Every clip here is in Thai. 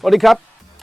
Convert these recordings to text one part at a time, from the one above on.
สวัสดีครับ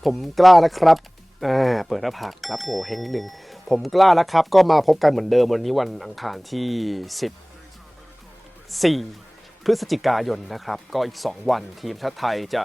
ผมกล้านะครับอ่าเปิดหน้าผากครับโอ้เฮงนิดหนึ่งผมกล้านะครับ ก็มาพบกันเหมือนเดิมวันนี้วันอังคารที่ 14 พฤศจิกายนนะครับ ก็อีก 2 วันทีมชาติไทยจะ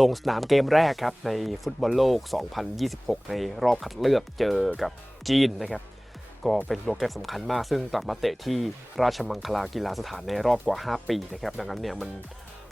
ลงสนามเกมแรกครับ ในฟุตบอลโลก 2026 ในรอบคัดเลือกเจอกับจีนนะครับ ก็เป็นโปรแกรมสำคัญมาก ซึ่งกลับมาเตะที่ราชมังคลากีฬาสถานในรอบกว่า 5 ปีนะครับ ดังนั้นเนี่ยมัน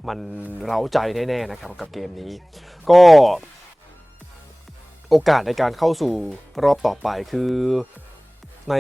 มันเร้าใจแน่ๆนะครับกับเกมนี้ ก็โอกาสในการเข้าสู่รอบต่อไปคือ ใน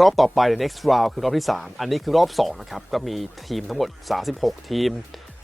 รอบต่อไปใน next round คือรอบที่ 3 อันนี้คือรอบ 2 นะครับ ก็มีทีมทั้งหมด 36 ทีม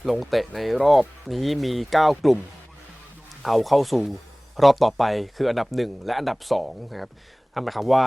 ลงเตะในรอบนี้มี 9 กลุ่ม เอาเข้าสู่รอบต่อไปคืออันดับ 1 และอันดับ2นะครับนั่นหมายความว่า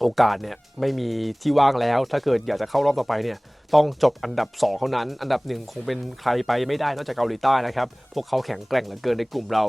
โอกาสเนี่ยไม่มีที่ว่างแล้วถ้าเกิดอยากจะเข้ารอบต่อไปเนี่ย ต้องจบอันดับ 2 เท่านั้น อันดับหนึ่งคงเป็นใครไปไม่ได้นอกจากเกาหลีใต้นะครับ พวกเขาแข็งแกร่งเหลือเกินในกลุ่มเรา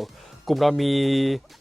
กลุ่มเรามี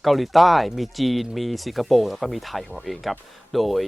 เกาหลีใต้ มีจีน มีสิงคโปร์ แล้วก็มีไทยของเราเองครับ โดย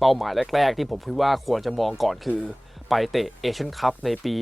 เป้าหมายแรก ๆ ที่ผมคิดว่าควรจะมองก่อนคือ ไปเตะเอเชียนคัพในปี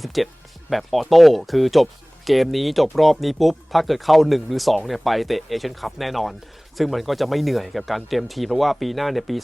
2027 แบบออโต้ คือจบเกมนี้จบรอบนี้ปุ๊บ ถ้าเกิดเข้า 1 หรือ 2 เนี่ย ไปเตะเอเชียนคัพแน่นอน ซึ่งมันก็จะไม่เหนื่อยกับการเตรียมทีมเพราะว่าปีหน้าเนี่ยปี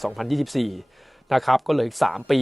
2024 นะครับ ก็เหลืออีก 3 ปี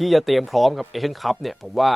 ที่จะเตรียมพร้อมกับเอเชียนคัพเนี่ยผมว่า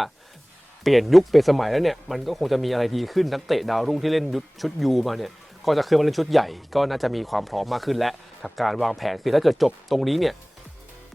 เปลี่ยนยุคเปลี่ยนสมัยแล้วเนี่ยมันก็คงจะมีอะไรดีขึ้นนักเตะดาวรุ่งที่เล่นชุดยูมาเนี่ยก็จะขึ้นมาเล่นชุดใหญ่ก็น่าจะมีความพร้อมมากขึ้นและกับการวางแผนคือถ้าเกิดจบตรงนี้เนี่ย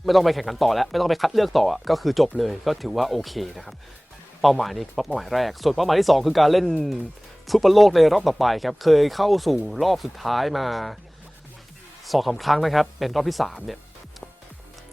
ไม่ต้องไปแข่งขันต่อแล้ว ไม่ต้องไปคัดเลือกต่อก็คือจบเลยก็ถือว่าโอเคนะครับเป้าหมายนี้เป้าหมายแรก ส่วนเป้าหมายที่ 2 คือการเล่นฟุตบอลโลกในรอบต่อไปครับเคยเข้าสู่รอบสุดท้ายมาสองสาครั้งนะครับ เป็นรอบที่3เนี่ย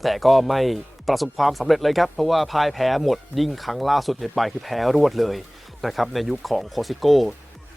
แต่ก็ไม่ ประสบความสำเร็จเลยครับ เพราะว่าพ่ายแพ้หมดยิ่งครั้งล่าสุดในไปคือแพ้รวดเลยนะครับในยุคของโคซิโก้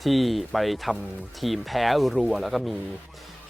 ที่ไปทำทีมแพ้รัว แล้วก็มี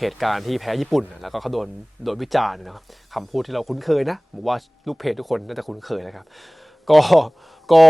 เหตุการณ์ที่แพ้ญี่ปุ่น แล้วก็เขาโดนโดนวิจารณ์นะครับคำพูดที่เราคุ้นเคยนะผมว่าลูกเพจทุกคนน่าจะคุ้นเคยนะครับ ก็ก็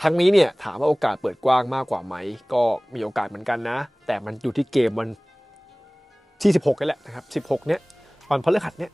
ครั้งนี้เนี่ยถามว่าโอกาสเปิดกว้างมากกว่าไหม ก็มีโอกาสเหมือนกันนะ แต่มันอยู่ที่เกมวันที่ 16นี่แหละนะครับ 16 เนี้ยวันพฤหัสเนี่ย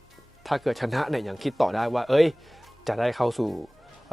ถ้าเกิดชนะเนี่ยยังคิดต่อได้ว่า เอ้ย จะได้เข้าสู่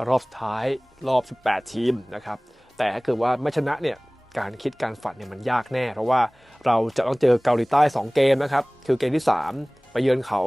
รอบสุดท้ายรอบ 18 ทีมนะครับ แต่ถ้าเกิดว่าไม่ชนะเนี่ยการคิดการฝันเนี่ยมันยากแน่ เพราะว่าเราจะต้องเจอเกาหลีใต้ 2 เกมนะครับ คือเกมที่ 3 ไปเยือนเขา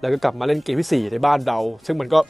แล้วก็กลับมาเล่นเกมที่ 4 ในบ้านเรา ซึ่งมันก็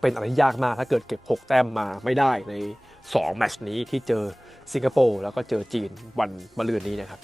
เป็นอะไรยากมากถ้าเกิดเก็บ 6 แต้มมาไม่ได้ใน 2 แมตช์นี้ที่เจอสิงคโปร์แล้วก็เจอจีนวันมะรืนนี้นะครับ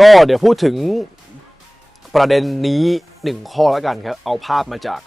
ก็เดี๋ยวพูดถึง ประเด็นนี้1ข้อแล้วกันครับ เอาภาพมาจาก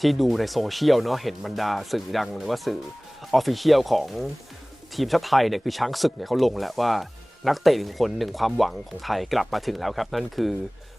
ที่ดูในโซเชียลเนาะเห็นบรรดาสื่อดังหรือว่าสื่อออฟฟิเชียลของทีมชาติไทยเนี่ยคือช้างศึกเนี่ยเขาลงแล้วว่านักเตะหนึ่งคนหนึ่งความหวังของไทยกลับมาถึงแล้วครับ นั่นคือ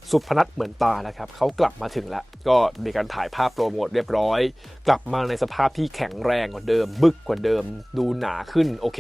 สุพนัทเหมือนตานะครับเขากลับมาถึงแล้ว ก็มีการถ่ายภาพโปรโมทเรียบร้อย กลับมาในสภาพที่แข็งแรงกว่าเดิม บึกกว่าเดิม ดูหนาขึ้นโอเค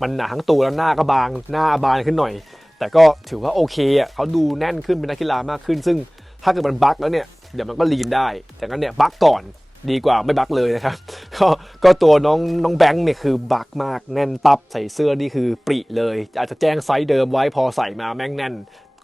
มันหนาทั้งตัวแล้วหน้าก็บางหน้าบานขึ้นหน่อย แต่ก็ถือว่าโอเคอะเขาดูแน่นขึ้นเป็นนักกีฬามากขึ้น ซึ่งถ้าเกิดมันบั๊กแล้วเนี่ยเดี๋ยวมันก็ลีนได้ แต่งั้นเนี่ยบั๊กก่อนดีกว่าไม่บั๊กเลยนะครับ ก็ก็ตัวน้องน้องแบงค์เนี่ยคือบั๊กมากแน่นตับใส่เสื้อนี่คือปริเลย อาจจะแจ้งไซส์เดิมไว้พอใส่มาแม่งแน่น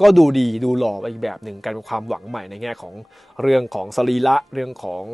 ก็ดูดีดูหล่อไปอีกแบบหนึ่งการเป็นความหวังใหม่ในแง่ของเรื่องของสรีระเรื่องของ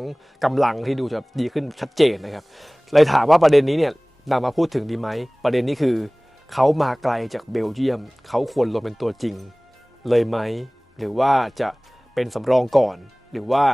กำลังที่ดูจะดีขึ้นชัดเจนนะครับเลยถามว่าประเด็นนี้เนี่ยนำมาพูดถึงดีไหมประเด็นนี้คือ เขามาไกลจากเบลเยียม เขาควรลงเป็นตัวจริง เลยไหม หรือว่าจะเป็นสำรองก่อน หรือว่า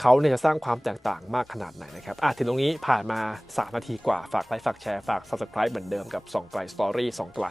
เขาเนี่ยจะสร้างความแตกต่างมากขนาดไหนนะครับอะถึงตรงนี้ผ่านมา 3 นาทีกว่า ฝากไลค์ฝากแชร์ ฝาก subscribe เหมือนเดิมกับสองไกลสตอรี่สองไกล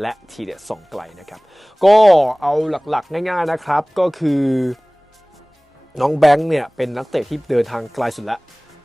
และทีเด็ดส่องไกลนะครับ ก็เอาหลักๆ ง่ายๆนะครับ ก็คือน้องแบงค์เนี่ยเป็นนักเตะที่เดินทางไกลสุดล้ว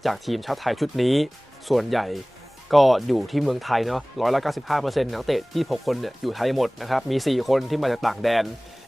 จากทีมชาติไทยชุดนี้ ส่วนใหญ่ ก็อยู่ที่เมืองไทยเนาะร้อยละ95%นักเตะ26 คนเนี่ยอยู่ไทยหมดนะครับ มี 4 คนที่มาจากต่างแดน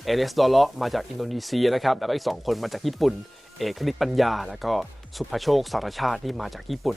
เอเดสดอลเลาะมาจากอินโดนีเซียนะครับ แล้วก็อีก 2 คนมาจากญี่ปุ่น เอกนิตปัญญา แล้วก็สุภโชคสารชาติที่มาจากญี่ปุ่น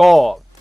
ก็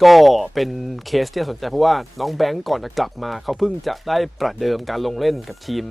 ก็เป็นเคสที่สนใจเพราะว่าน้องแบงก์ก่อนจะกลับมาเขาเพิ่งจะได้ประเดิมการลงเล่นกับทีม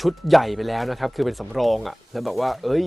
ชุดใหญ่ไปแล้วนะครับ คือเป็นสำรองอะ่ะ แล้วแบบว่า เอ้ย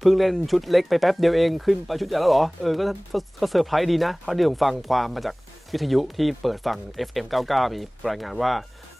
เพิ่งเล่นชุดเล็กไปแป๊บเดียวเอง ขึ้นไปชุดใหญ่แล้วเหรอ เออ ก็ก็ก็เซอร์ไพรส์ดีนะเขาเดี๋ยวฟังความมาจาก วิทยุที่เปิดฟัง FM 99 มีรายงานว่า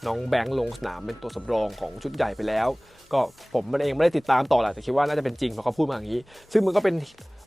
น้องแบงค์ลงสนามเป็นตัวสำรองของชุดใหญ่ไปแล้ว ก็ผมมันเองไม่ได้ติดตามต่อแหละแต่คิดว่าน่าจะเป็นจริงเพราะเขาพูดมาอย่างนี้ ซึ่งมันก็เป็น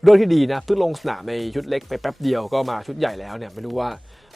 เรื่องที่ดีนะเพิ่งลงสนามในชุดเล็กไปแป๊บเดียวก็มาชุดใหญ่แล้วเนี่ยไม่รู้ว่า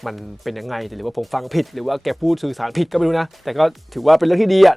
มันเป็นยังไงหรือว่าผมฟังผิด หรือว่าแกพูดสื่อสารผิดก็ไม่รู้นะ แต่ก็ถือว่าเป็นเรื่องที่ดีอะ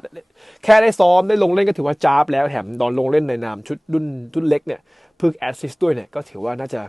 แค่ได้ซ้อมได้ลงเล่นก็ถือว่าจ้าบแล้วแถมตอนลงเล่นในนามชุดรุ่นรุ่นเล็กเนี่ยเพิ่งแอสซิสต์ด้วยเนี่ยก็ถือว่าน่าจะ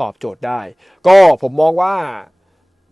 ตอบโจทย์ได้ ก็ผมมองว่า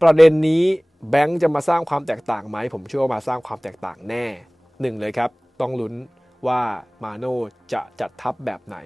ประเด็นนี้แบงค์จะมาสร้างความแตกต่างไหม ผมเชื่อว่ามาสร้างความแตกต่างแน่หนึ่งเลยครับ ต้องลุ้นว่ามาโน่จะจัดทัพแบบไหน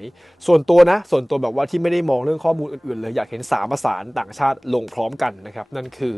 ส่วนตัวนะ ส่วนตัวแบบว่าที่ไม่ได้มองเรื่องข้อมูลอื่นๆเลย อยากเห็นสามประสานต่างชาติลงพร้อมกันนะครับ นั่นคือ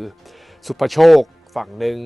สุภโชคฝั่งหนึ่ง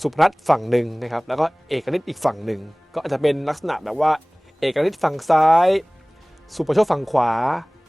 สุพนัทฝั่งหนึ่งนะครับ แล้วก็เอกนิตอีกฝั่งหนึ่ง ก็อาจจะเป็นลักษณะแบบว่า เอกนิตฝั่งซ้าย สุภโชคฝั่งขวา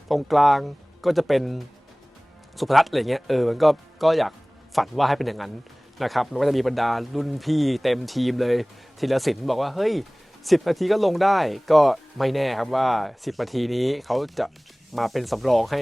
ตรงกลางก็จะเป็นสุพนัทอะไรเงี้ย เออ มันก็ ก็อยากฝันว่าให้เป็นอย่างนั้นนะครับมันก็จะมีบรรดารุ่นพี่เต็มทีมเลยธีรศิลป์บอกว่าเฮ้ย 10 นาทีก็ลงได้ก็ไม่แน่ครับว่า 10 นาทีนี้เขาจะมาเป็นสำรองให้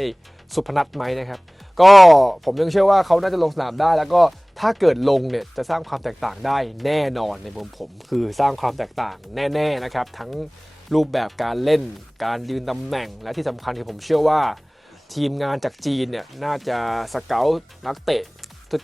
สุพนัทไหมนะครับ ก็ผมยังเชื่อว่าเขาน่าจะลงสนามได้ แล้วก็ถ้าเกิดลงเนี่ยจะสร้างความแตกต่างได้แน่นอนในมุมผม คือสร้างความแตกต่างแน่ ๆนะครับ ทั้งรูปแบบการเล่นการยืนตำแหน่งและที่สำคัญคือผมเชื่อว่า ทีมงานจากจีนเนี่ยน่าจะสเกลนักเตะ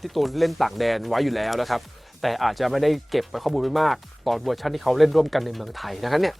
ที่ตัวเล่นต่างแดนไว้อยู่แล้วนะครับ แต่อาจจะไม่ได้เก็บไปข้อมูลไปมาก ตอนเวอร์ชันที่เขาเล่นร่วมกันในเมืองไทยดังนั้นเนี่ย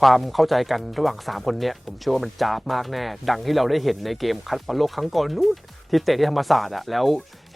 ความเข้าใจกันระหว่าง 3 คนเนี่ยผมเชื่อว่ามันจ้าบมากแน่ ดังที่เราได้เห็นในเกมคัดบอลโลกครั้งก่อนนู้นที่เตะที่ธรรมศาสตร์อะแล้ว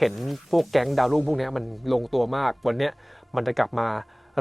เห็นพวกแก๊งดาวรุ่งพวกนี้มันลงตัวมาก วันนี้มันจะกลับมา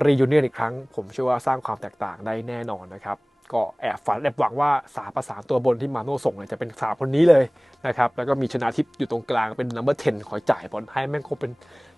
รียูเนียนอีกครั้ง ผมเชื่อว่าสร้างความแตกต่างได้แน่นอนนะครับ ก็แอบฝันแอบหวังว่าสาประสานตัวบนที่มาโน่ส่งเนี่ยจะเป็นสาคนนี้เลยนะครับแล้วก็มีชนะทิพย์อยู่ตรงกลางเป็นนัมเบอร์10คอยจ่ายบอลให้แม่งคงเป็น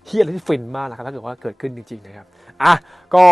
เฮียอะไรที่ฟินมากนะครับถ้าเกิดว่าเกิดขึ้นจริงๆนะครับอะก็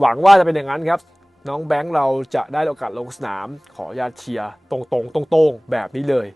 หวังว่าจะเป็นอย่างนั้นครับน้องแบงค์เราจะได้โอกาสลงสนาม ขอญาตเชียร์ตรงๆตรงๆแบบนี้เลย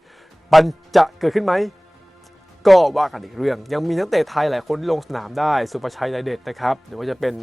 มันจะเกิดขึ้นไหม ก็ว่ากันอีกเรื่อง ยังมีนักเตะไทยหลายคนที่ลงสนามได้ สุประชัยใจเด็ดนะครับหรือว่าจะเป็น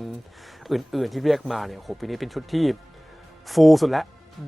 อื่นๆที่เรียกมาเนี่ยโหปีนี้เป็นชุดที่ ฟูลสุดแล้ว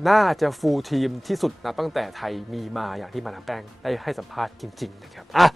น่าจะฟูลทีมที่สุดนะตั้งแต่ไทยมีมาอย่างที่มาดามแป้งได้ให้สัมภาษณ์จริง ๆ นะครับอะ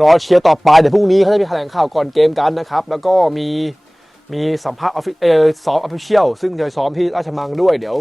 รอเชียร์ต่อไปเดี๋ยวพรุ่งนี้เขาจะมีแถลงข่าวก่อนเกมกันนะครับ แล้วก็มีมีสัมภาษณ์ออฟฟิเออซ้อมออฟฟิเชียลซึ่งจะซ้อมที่ราชมังด้วยเดี๋ยว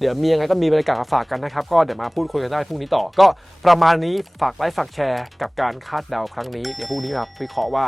เดี๋ยวมียังไงก็มีบรรยากาศมาฝากกันนะครับ ก็เดี๋ยวมาพูดคุยกันได้พรุ่งนี้ต่อ ก็ประมาณนี้ฝากไลค์ฝากแชร์กับการคาดเดาครั้งนี้ เดี๋ยวพรุ่งนี้มาวิเคราะห์ว่า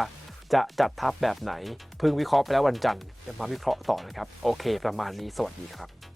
จะจัดทัพแบบไหน เพิ่งวิเคราะห์ไปแล้ววันจันทร์เดี๋ยวมาวิเคราะห์ต่อนะครับ โอเค ประมาณนี้สวัสดีครับ